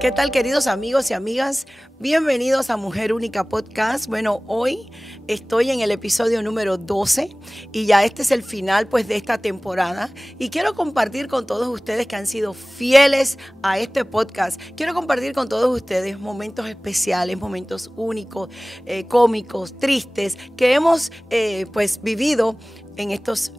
¿Qué tal queridos amigos y amigas? Bienvenidos a Mujer Única Podcast. Bueno, hoy estoy en el episodio número 12 y ya este es el final pues de esta temporada y quiero compartir con todos ustedes que han sido fieles a este podcast. Quiero compartir con todos ustedes momentos especiales, momentos únicos, eh, cómicos, tristes que hemos eh, pues vivido en estos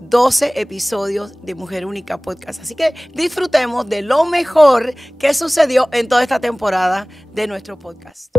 12 episodios de Mujer Única Podcast. Así que disfrutemos de lo mejor que sucedió en toda esta temporada de nuestro podcast.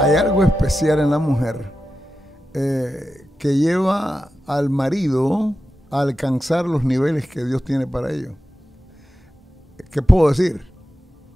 Hay algo especial en la mujer eh, que lleva al marido a alcanzar los niveles que Dios tiene para ellos. ¿Qué puedo decir?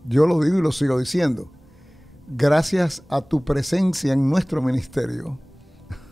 Yo lo digo y lo sigo diciendo. Gracias a tu presencia en nuestro ministerio.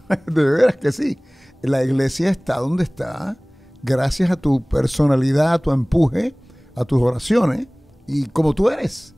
de veras que sí la iglesia está donde está gracias a tu personalidad, a tu empuje, a tus oraciones y como tú eres.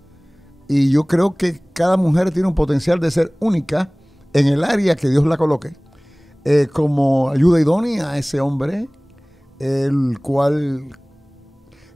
Y yo creo que cada mujer tiene un potencial de ser única en el área que Dios la coloque. Eh, como ayuda idónea a ese hombre, el cual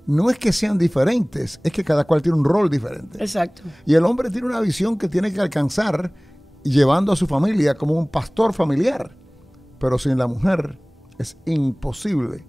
no es que sean diferentes, es que cada cual tiene un rol diferente. Exacto. Y el hombre tiene una visión que tiene que alcanzar llevando a su familia como un pastor familiar. Pero sin la mujer es imposible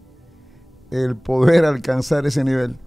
el poder alcanzar ese nivel.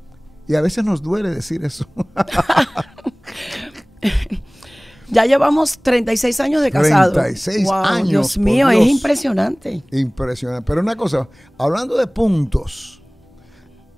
Y a veces nos duele decir eso. ya llevamos 36 años de casado. 36 años. Dios mío, es impresionante. Impresionante. Pero una cosa, hablando de puntos,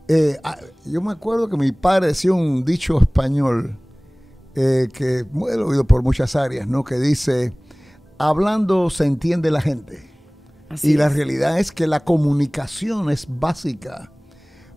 eh, ah, yo me acuerdo que mi padre decía un dicho español eh, que he oído por muchas áreas, ¿no? Que dice, hablando se entiende la gente y la realidad es que la comunicación es básica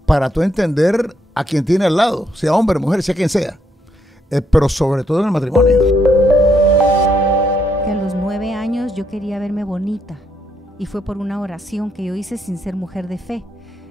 para tú entender a quien tiene al lado, sea hombre, mujer, sea quien sea, eh, pero sobre todo en el matrimonio. Que a los nueve años yo quería verme bonita y fue por una oración que yo hice sin ser mujer de fe.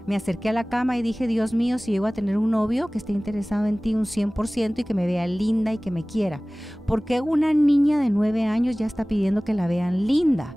Me acerqué a la cama y dije, Dios mío, si llego a tener un novio que esté interesado en ti un 100% y que me vea linda y que me quiera. ¿Por qué una niña de nueve años ya está pidiendo que la vean linda?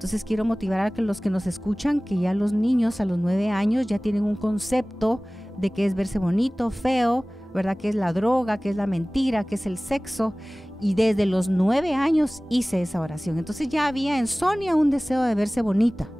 Entonces quiero motivar a los que nos escuchan, que ya los niños a los nueve años ya tienen un concepto de qué es verse bonito, feo, ¿verdad? ¿Qué es la droga? ¿Qué es la mentira? ¿Qué es el sexo? Y desde los nueve años hice esa oración. Entonces ya había en Sonia un deseo de verse bonita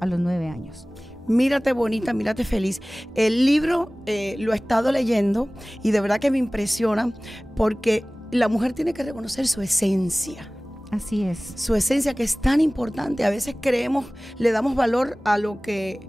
a los nueve años. Mírate bonita, mírate feliz. El libro eh, lo he estado leyendo y de verdad que me impresiona porque la mujer tiene que reconocer su esencia. Así es. Su esencia que es tan importante. A veces creemos, le damos valor a lo que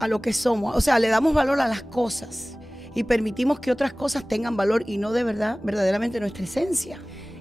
a lo que somos, o sea, le damos valor a las cosas y permitimos que otras cosas tengan valor y no de verdad, verdaderamente nuestra esencia.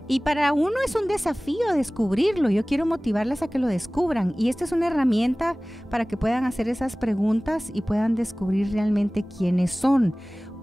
Y para uno es un desafío descubrirlo. Yo quiero motivarlas a que lo descubran. Y esta es una herramienta para que puedan hacer esas preguntas y puedan descubrir realmente quiénes son.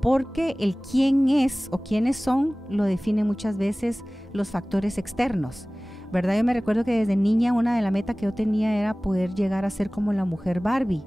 Porque el quién es o quiénes son lo define muchas veces los factores externos. ¿Verdad? Yo me recuerdo que desde niña una de las metas que yo tenía era poder llegar a ser como la mujer Barbie,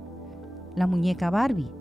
la muñeca Barbie.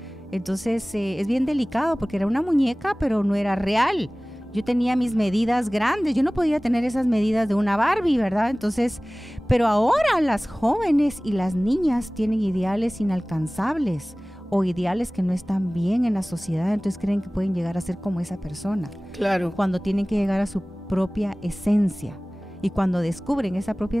Entonces eh, es bien delicado porque era una muñeca, pero no era real. Yo tenía mis medidas grandes, yo no podía tener esas medidas de una Barbie, ¿verdad? Entonces, pero ahora las jóvenes y las niñas tienen ideales inalcanzables o ideales que no están bien en la sociedad, entonces creen que pueden llegar a ser como esa persona. Claro. Cuando tienen que llegar a su propia esencia. Y cuando descubren esa propia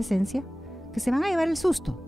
esencia, que se van a llevar el susto,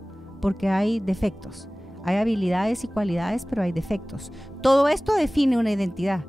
porque hay defectos. Hay habilidades y cualidades, pero hay defectos. Todo esto define una identidad.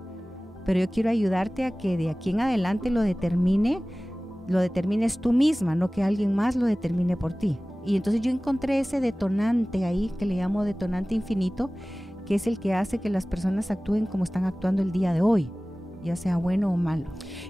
Pero yo quiero ayudarte a que de aquí en adelante lo determine, lo determines tú misma, no que alguien más lo determine por ti. Y entonces yo encontré ese detonante ahí, que le llamo detonante infinito, que es el que hace que las personas actúen como están actuando el día de hoy ya sea bueno o malo.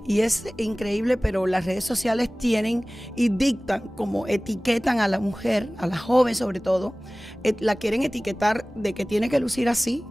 Y es increíble, pero las redes sociales tienen y dictan como etiquetan a la mujer, a la joven sobre todo, la quieren etiquetar de que tiene que lucir así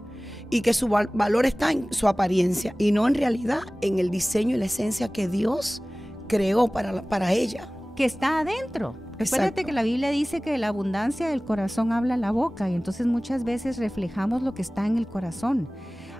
y que su valor está en su apariencia y no en realidad en el diseño y la esencia que Dios creó para, para ella. Que está adentro. Recuérdate que la Biblia dice que la abundancia del corazón habla la boca y entonces muchas veces reflejamos lo que está en el corazón.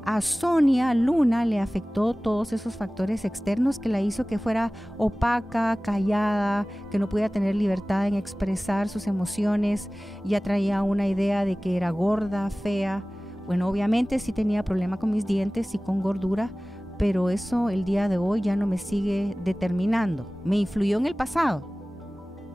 A Sonia Luna le afectó todos esos factores externos que la hizo que fuera opaca, callada, que no pudiera tener libertad en expresar sus emociones. Ya traía una idea de que era gorda, fea. Bueno, obviamente sí tenía problema con mis dientes y con gordura, pero eso el día de hoy ya no me sigue determinando. Me influyó en el pasado,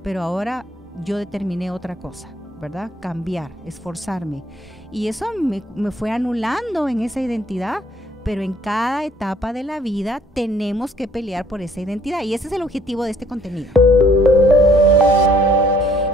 pero ahora yo determiné otra cosa, ¿verdad? Cambiar, esforzarme. Y eso me, me fue anulando en esa identidad pero en cada etapa de la vida tenemos que pelear por esa identidad y ese es el objetivo de este contenido.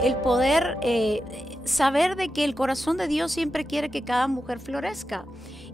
El poder eh, saber de que el corazón de Dios siempre quiere que cada mujer florezca.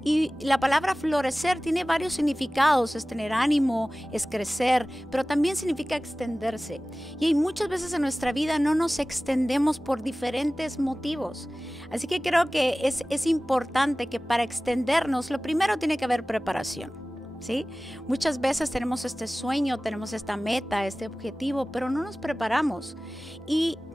Y la palabra florecer tiene varios significados, es tener ánimo, es crecer, pero también significa extenderse. Y hay muchas veces en nuestra vida no nos extendemos por diferentes motivos. Así que creo que es, importante que para extendernos, lo primero tiene que haber preparación. ¿Sí? Muchas veces tenemos este sueño, tenemos esta meta, este objetivo, pero no nos preparamos. Y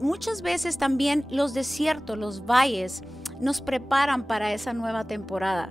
muchas veces también los desiertos, los valles, nos preparan para esa nueva temporada.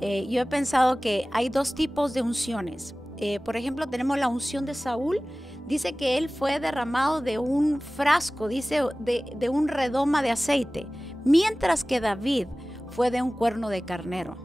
Eh, yo he pensado que hay dos tipos de unciones. Eh, por ejemplo, tenemos la unción de Saúl. Dice que él fue derramado de un frasco, dice, de, de un redoma de aceite, mientras que David fue de un cuerno de carnero.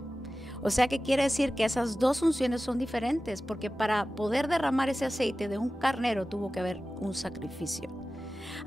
O sea que quiere decir que esas dos unciones son diferentes, porque para poder derramar ese aceite de un carnero tuvo que haber un sacrificio.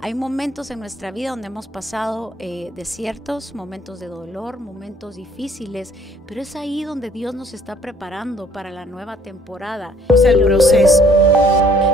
Hay momentos en nuestra vida donde hemos pasado eh, desiertos, momentos de dolor, momentos difíciles, pero es ahí donde Dios nos está preparando para la nueva temporada. Es el proceso.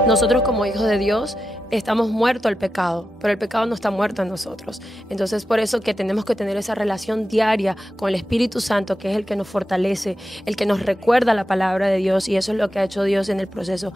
Nosotros como hijos de Dios estamos muertos al pecado, pero el pecado no está muerto en nosotros. Entonces por eso que tenemos que tener esa relación diaria con el Espíritu Santo, que es el que nos fortalece, el que nos recuerda la palabra de Dios y eso es lo que ha hecho Dios en el proceso.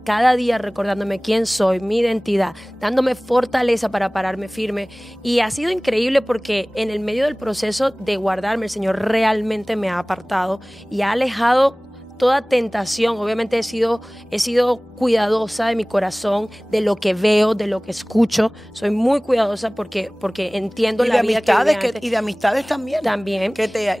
Cada día recordándome quién soy, mi identidad, dándome fortaleza para pararme firme. Y ha sido increíble porque en el medio del proceso de guardarme, el Señor realmente me ha apartado y ha alejado toda tentación. Obviamente he sido, he sido cuidadosa de mi corazón, de lo que veo, de lo que escucho. Soy muy cuidadosa porque, porque entiendo la vida que, Y de amistades también. También. Que te,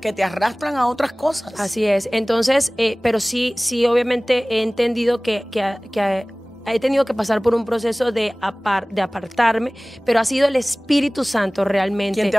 que te arrastran a otras cosas. Así es. Entonces, eh, pero sí, sí, obviamente he entendido que, que, que he tenido que pasar por un proceso de, de apartarme, pero ha sido el Espíritu Santo realmente quien,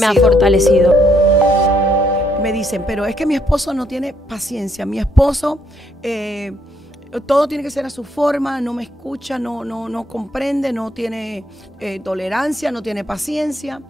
me ha fortalecido. Me dicen, pero es que mi esposo no tiene paciencia, mi esposo... Eh, todo tiene que ser a su forma, no me escucha, no, no, no comprende, no tiene eh, tolerancia, no tiene paciencia.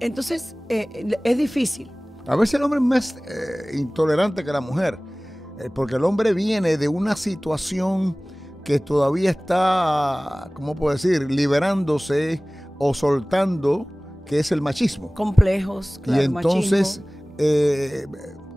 Entonces, eh, es difícil. A veces el hombre es más intolerante que la mujer, porque el hombre viene de una situación que todavía está, ¿cómo puedo decir?, liberándose o soltando, que es el machismo. Complejos, claro. Y entonces eh,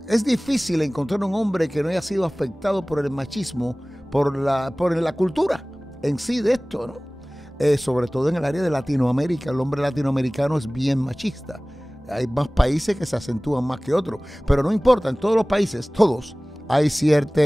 es difícil encontrar un hombre que no haya sido afectado por el machismo, por la, por la cultura en sí de esto, ¿no? Eh, sobre todo en el área de Latinoamérica, el hombre latinoamericano es bien machista. Hay más países que se acentúan más que otros, pero no importa, en todos los países, todos, hay cierta,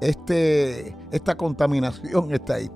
este, esta contaminación está ahí.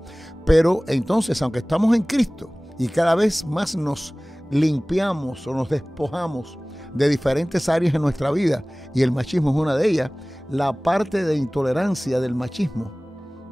Pero entonces, aunque estamos en Cristo y cada vez más nos limpiamos o nos despojamos de diferentes áreas en nuestra vida, y el machismo es una de ellas, la parte de intolerancia del machismo,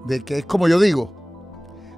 de que es como yo digo,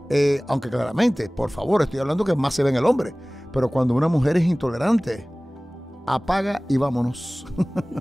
eh, aunque claramente, por favor, estoy hablando que más se ve en el hombre, pero cuando una mujer es intolerante, apaga y vámonos.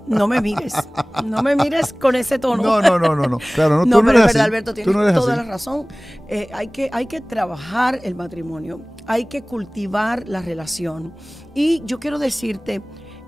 No me mires, no me mires con ese tono. No, no, no, no, no. Claro, no, no pero es verdad, Alberto, tienes toda la razón. Eh, hay, que, hay que trabajar el matrimonio, hay que cultivar la relación. Y yo quiero decirte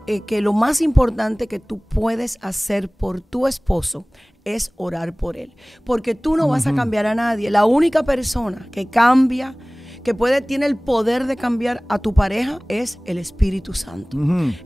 eh, que lo más importante que tú puedes hacer por tu esposo es orar por él. Porque tú no vas a cambiar a nadie. La única persona que cambia que puede, tiene el poder de cambiar a tu pareja es el Espíritu Santo.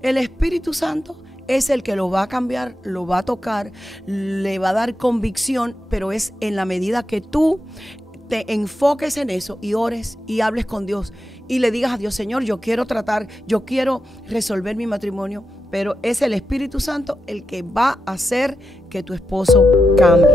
El Espíritu Santo es el que lo va a cambiar, lo va a tocar, le va a dar convicción, pero es en la medida que tú te enfoques en eso y ores y hables con Dios y le digas a Dios, Señor, yo quiero tratar, yo quiero resolver mi matrimonio, pero es el Espíritu Santo el que va a hacer que tu esposo cambie.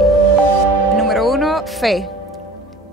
Número uno, fe.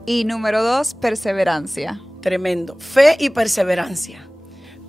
Y número dos, perseverancia. Tremendo. Fe y perseverancia.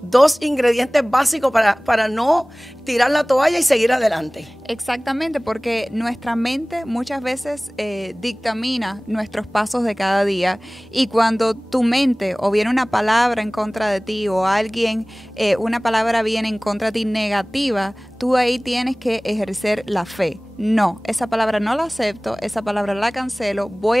Dos ingredientes básicos para, para no tirar la toalla y seguir adelante. Exactamente, porque nuestra mente muchas veces eh, dictamina nuestros pasos de cada día y cuando tu mente o viene una palabra en contra de ti o alguien, eh, una palabra viene en contra de ti negativa, tú ahí tienes que ejercer la fe. No, esa palabra no la acepto, esa palabra la cancelo, voy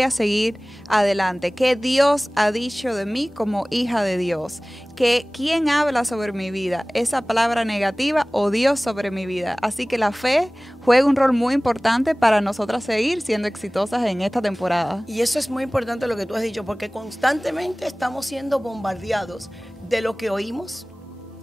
a seguir adelante. ¿Qué Dios ha dicho de mí como hija de Dios? que quién habla sobre mi vida, esa palabra negativa o Dios sobre mi vida. Así que la fe juega un rol muy importante para nosotras seguir siendo exitosas en esta temporada. Y eso es muy importante lo que tú has dicho, porque constantemente estamos siendo bombardeados de lo que oímos,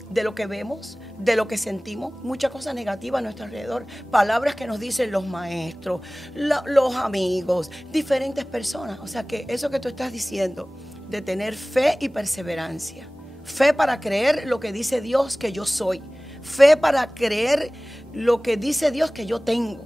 de lo que vemos, de lo que sentimos, muchas cosas negativas a nuestro alrededor, palabras que nos dicen los maestros, los amigos, diferentes personas. O sea que eso que tú estás diciendo, de tener fe y perseverancia, Fe para creer lo que dice Dios que yo soy. Fe para creer lo que dice Dios que yo tengo.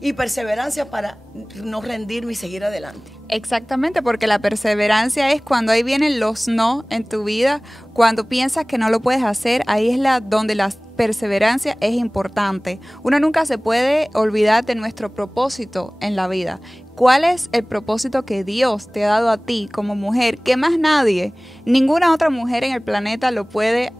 Y perseverancia para no rendirme y seguir adelante. Exactamente, porque la perseverancia es cuando ahí vienen los no en tu vida, cuando piensas que no lo puedes hacer, ahí es la donde la perseverancia es importante. Uno nunca se puede olvidar de nuestro propósito en la vida. ¿Cuál es el propósito que Dios te ha dado a ti como mujer? Que más nadie, ninguna otra mujer en el planeta lo puede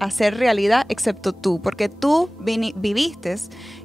hacer realidad excepto tú, porque tú viviste,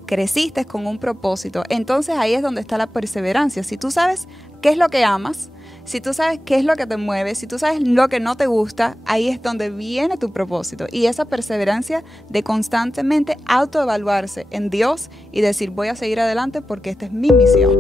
creciste con un propósito. Entonces ahí es donde está la perseverancia. Si tú sabes qué es lo que amas, si tú sabes qué es lo que te mueve, si tú sabes lo que no te gusta, ahí es donde viene tu propósito. Y esa perseverancia de constantemente autoevaluarse en Dios y decir voy a seguir adelante porque esta es mi misión.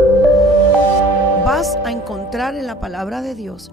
Vas a encontrar en la palabra de Dios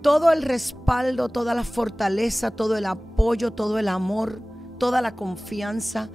todo el respaldo, toda la fortaleza, todo el apoyo, todo el amor, toda la confianza,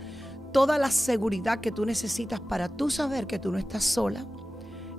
toda la seguridad que tú necesitas para tú saber que tú no estás sola,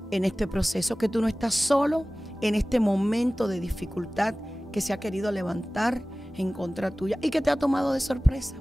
en este proceso, que tú no estás solo en este momento de dificultad que se ha querido levantar en contra tuya y que te ha tomado de sorpresa.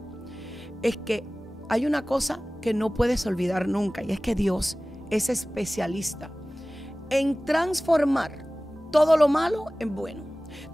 Es que hay una cosa que no puedes olvidar nunca y es que Dios es especialista en transformar todo lo malo en bueno.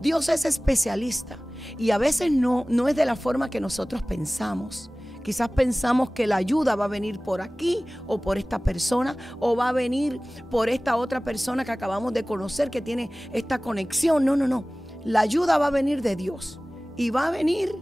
Dios es especialista y a veces no, no es de la forma que nosotros pensamos. Quizás pensamos que la ayuda va a venir por aquí o por esta persona o va a venir por esta otra persona que acabamos de conocer que tiene esta conexión. No, no, no. La ayuda va a venir de Dios y va a venir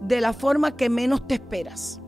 de la forma que menos te esperas.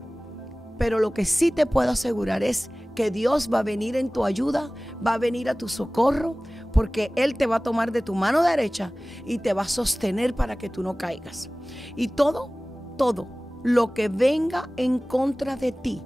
Pero lo que sí te puedo asegurar es que Dios va a venir en tu ayuda, va a venir a tu socorro, porque Él te va a tomar de tu mano derecha y te va a sostener para que tú no caigas. Y todo, todo lo que venga en contra de ti,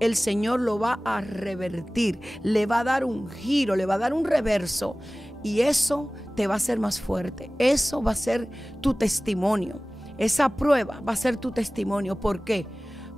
el Señor lo va a revertir, le va a dar un giro, le va a dar un reverso. Y eso te va a hacer más fuerte. Eso va a ser tu testimonio. Esa prueba va a ser tu testimonio. ¿Por qué?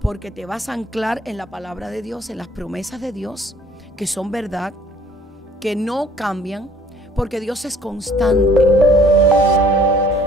Porque te vas a anclar en la palabra de Dios, en las promesas de Dios, que son verdad, que no cambian, porque Dios es constante.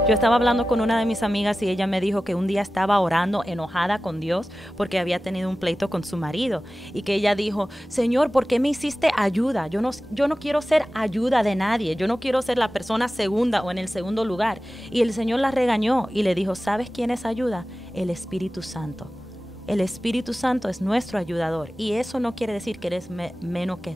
Yo estaba hablando con una de mis amigas y ella me dijo que un día estaba orando enojada con Dios porque había tenido un pleito con su marido y que ella dijo, Señor, ¿por qué me hiciste ayuda? Yo no, yo no quiero ser ayuda de nadie, yo no quiero ser la persona segunda o en el segundo lugar. Y el Señor la regañó y le dijo, ¿sabes quién es ayuda? El Espíritu Santo. El Espíritu Santo es nuestro ayudador y eso no quiere decir que eres menos que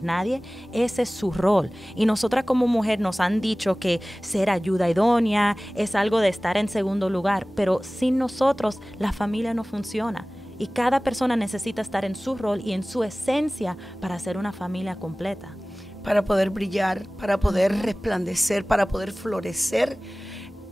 nadie, ese es su rol. Y nosotras como mujer nos han dicho que ser ayuda idónea es algo de estar en segundo lugar, pero sin nosotros la familia no funciona. Y cada persona necesita estar en su rol y en su esencia para ser una familia completa. Para poder brillar, para poder resplandecer, para poder florecer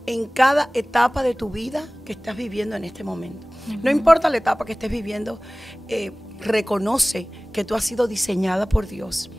en cada etapa de tu vida que estás viviendo en este momento. No importa la etapa que estés viviendo, eh, reconoce que tú has sido diseñada por Dios.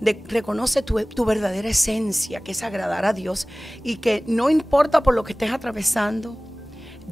reconoce tu, tu, verdadera esencia, que es agradar a Dios. Y que no importa por lo que estés atravesando,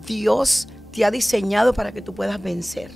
Dios te ha diseñado para que tú puedas vencer.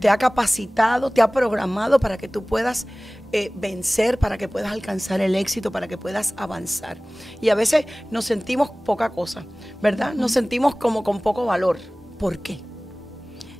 Te ha capacitado, te ha programado para que tú puedas eh, vencer, para que puedas alcanzar el éxito, para que puedas avanzar. Y a veces nos sentimos poca cosa, ¿verdad? Nos sentimos como con poco valor. ¿Por qué?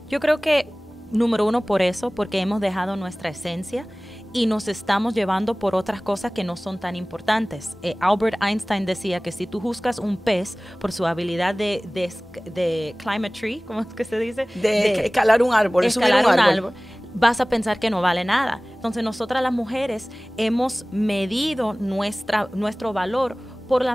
Yo creo que número uno por eso, porque hemos dejado nuestra esencia y nos estamos llevando por otras cosas que no son tan importantes. Eh, Albert Einstein decía que si tú juzgas un pez por su habilidad de, de, de climb a tree, ¿cómo es que se dice? De, escalar un árbol, escalar un árbol. árbol, vas a pensar que no vale nada. Entonces nosotras las mujeres hemos medido nuestra, nuestro valor por la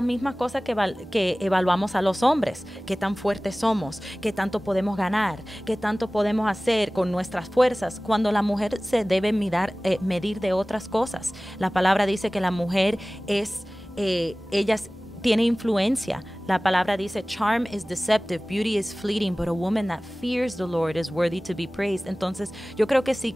misma cosa que, que evaluamos a los hombres, qué tan fuertes somos, qué tanto podemos ganar, qué tanto podemos hacer con nuestras fuerzas, cuando la mujer se debe mirar, eh, medir de otras cosas. La palabra dice que la mujer es, eh, ellas tiene influencia. La palabra dice, charm is deceptive, beauty is fleeting, but a woman that fears the Lord is worthy to be praised. Entonces, yo creo que si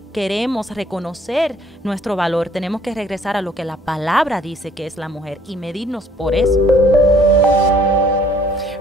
queremos reconocer nuestro valor, tenemos que regresar a lo que la palabra dice que es la mujer y medirnos por eso.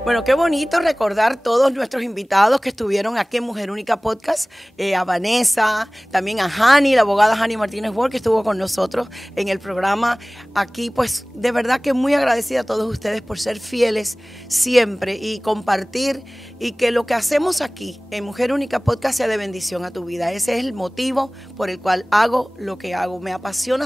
Bueno, qué bonito recordar todos nuestros invitados que estuvieron aquí en Mujer Única Podcast, eh, a Vanessa, también a Hani, la abogada Hani Martínez Ward, que estuvo con nosotros en el programa. Aquí, pues, de verdad que muy agradecida a todos ustedes por ser fieles siempre y compartir y que lo que hacemos aquí en Mujer Única Podcast sea de bendición a tu vida. Ese es el motivo por el cual hago lo que hago. Me apasiona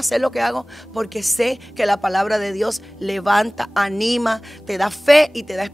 hacer lo que hago porque sé que la palabra de Dios levanta, anima, te da fe y te da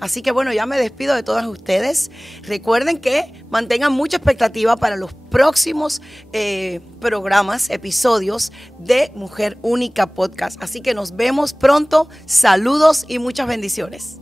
Así que bueno, ya me despido de todas ustedes. Recuerden que mantengan mucha expectativa para los próximos eh, programas, episodios de Mujer Única Podcast. Así que nos vemos pronto. Saludos y muchas bendiciones.